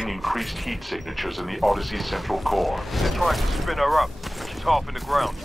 detecting increased heat signatures in the Odyssey's central core. They're trying to spin her up. She's half in the ground.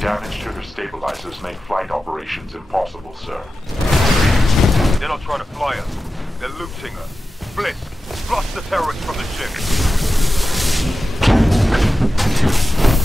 Damage to her stabilizers make flight operations impossible, sir. They're not trying to fly her. They're looting her. Blisk, flush the terrorists from the ship.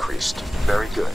Increased. Very good.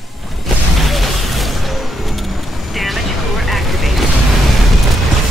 Damage core activated.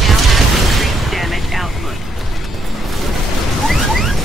Now has increased damage output.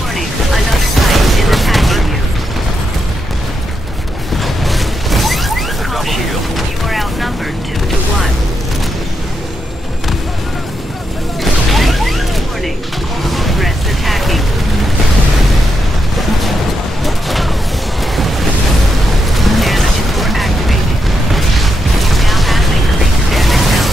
Warning, another Titan is attacking you. Caution, you are outnumbered two to one. Warning, Progress attacking.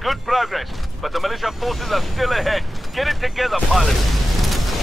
Good progress, but the militia forces are still ahead. Get it together, pilot.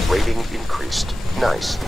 Rating increased. Nice.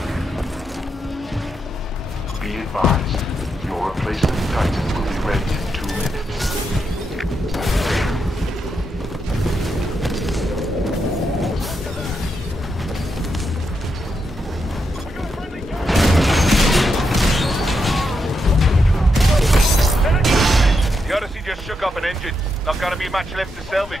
Just shook up an engine. Not gonna be much left to salvage.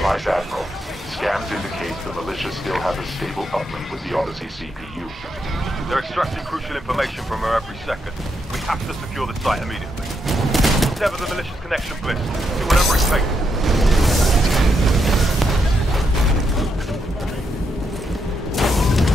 Vice Admiral, scans indicate the militia still have a stable uplink with the Odyssey CPU. They're extracting crucial information from her every second. We have to secure the site immediately. Sever the militia's connection, Blisk. Do whatever it takes.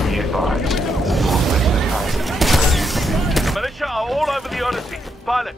Be advised, your replacement Titan will be ready in 15 The militia are all over the Odyssey. Pilot,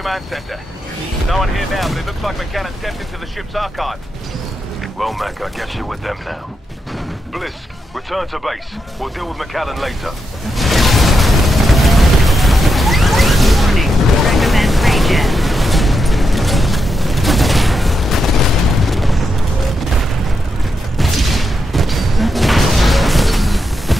command center. No one here now, but it looks like McCann stepped into the ship's archive. Well, Mac, I guess you're with them now. Blisk, Return to base. We'll deal with McAllen later.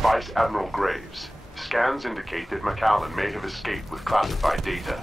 Vice Admiral Graves. Scans indicate that McAllen may have escaped with classified data.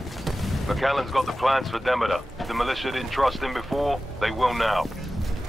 McAllen's got the plans for Demeter. If the militia didn't trust him before, they will now.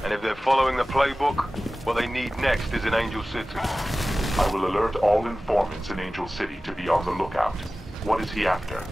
And if they're following the playbook, what they need next is in Angel City. I will alert all informants in Angel City to be on the lookout. What is he after?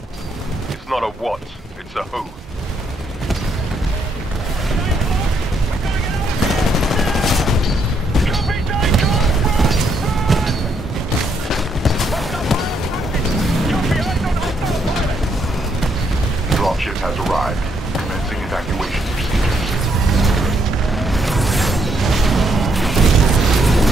It's not a what, it's a who.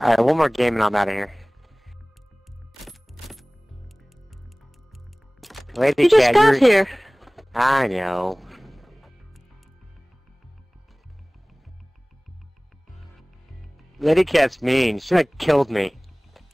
Alright, one more game and I'm out of here. Lady You just Cat, got you're- here. I know. Lady Cat's mean. She like killed me.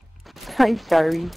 I'm sorry.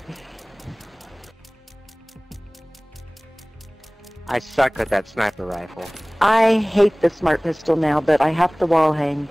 I suck with that sniper rifle. I hate the smart pistol now, but I have to wall hang.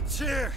The frontier!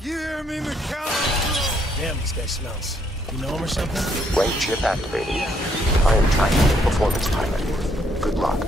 You hear me, McCallum? Damn, this guy smells. You know him or something? Range chip activated. I am tracking the performance pilot. Good luck.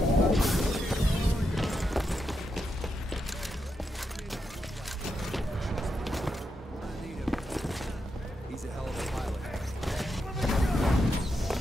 He's a hell of a pilot.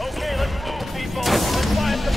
Okay, let's move, people. Let's fly at the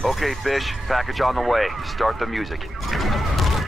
time. Okay, Bish. Package on the way. Start the music.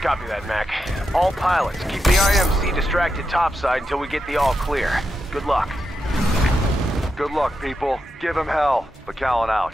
Copy that, Mac. All pilots, keep the IMC distracted topside until we get the all clear. Good luck. Good luck, people. Give him hell. McAllen out.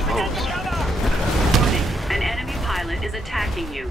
Nice moves. Warning, an enemy pilot is attacking you.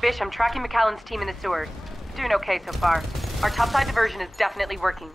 Bish, I'm tracking McAllen's team in the sewers. Doing okay so far. Our topside diversion is definitely working.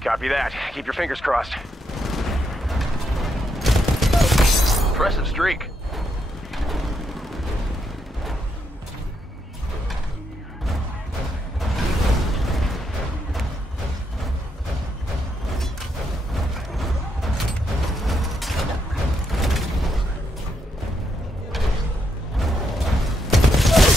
Copy that. Keep your fingers crossed. Impressive streak.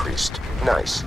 Increased. Nice.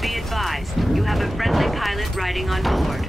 Be advised, you have a friendly pilot riding on board.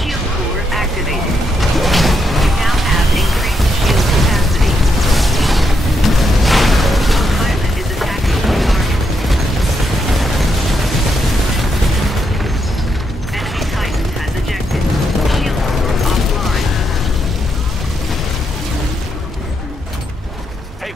Shield core activated.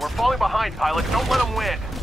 We're falling behind, pilots. Don't let them win.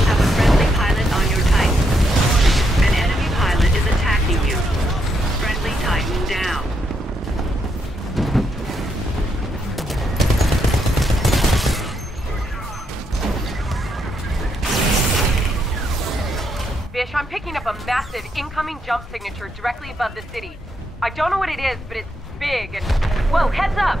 Bish, I'm picking up a massive incoming jump signature directly above the city. I don't know what it is, but it's big and... Whoa, heads up!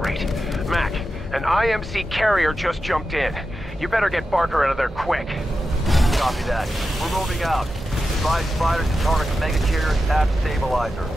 Great. Mac, an IMC carrier just jumped in. You better get Barker out of there quick. Copy that. We're moving out. Advise fighters to target the mega carrier's aft stabilizer.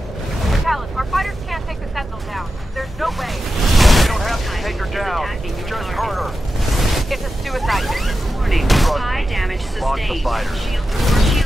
Palace, our fighters can't take the Sentinel down. There's no way. You don't have to take her down. attacking Just target. hurt her. It's a suicide mission. Warning, high damage Launch the sustained. fighter.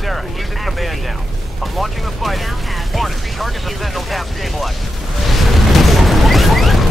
Sarah, he's in command now. I'm launching the fighter. now have Hornet, increased target the Sentinel aft capacity. stabilizer.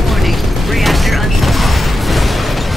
Warning, reactor unstable.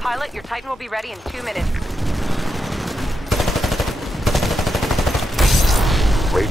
Pilot, your Titan will be ready in two minutes.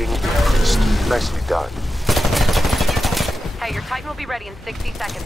Rating increased. Nicely done. Hey, your Titan will be ready in 60 seconds.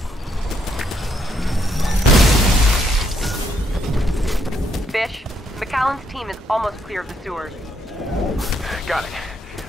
Bish, McAllen's team is almost clear of the sewers. Got it.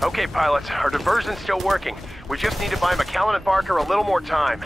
Okay, pilots, our diversion's still working. We just need to buy McAllen and Barker a little more time.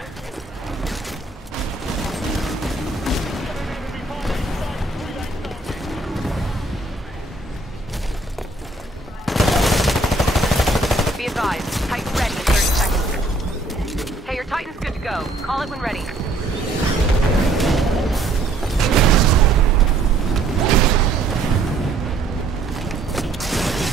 To go. Call it when ready.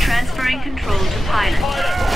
Transferring control to pilot.